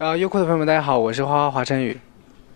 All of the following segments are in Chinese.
呃，优酷的朋友们，大家好，我是花花华晨宇。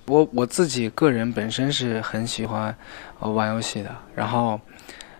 我我自己个人本身是很喜欢呃玩游戏的，然后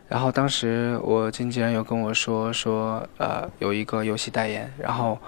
然后当时我经纪人有跟我说说呃有一个游戏代言，然后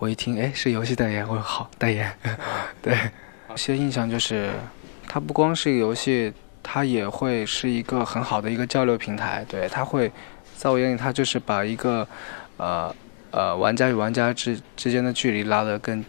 我一听哎是游戏代言，我说好代言，对，有些印象就是它不光是一个游戏，它也会是一个很好的一个交流平台，对，它会在我眼里它就是把一个呃呃玩家与玩家之之间的距离拉得更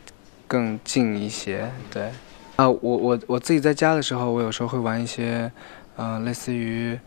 更近一些，对。啊，我我我自己在家的时候，我有时候会玩一些，嗯、类似于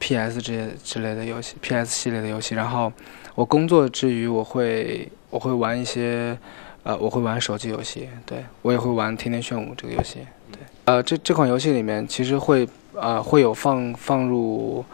PS 这些之类的游戏，PS 系列的游戏。然后我工作之余，我会我会玩一些，呃，我会玩手机游戏，对我也会玩《天天炫舞》这个游戏，对。呃，这这款游戏里面其实会呃会有放放入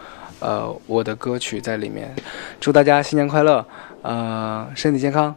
呃我的歌曲在里面。祝大家新年快乐，呃，身体健康，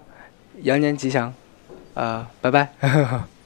羊年吉祥，呃，拜拜。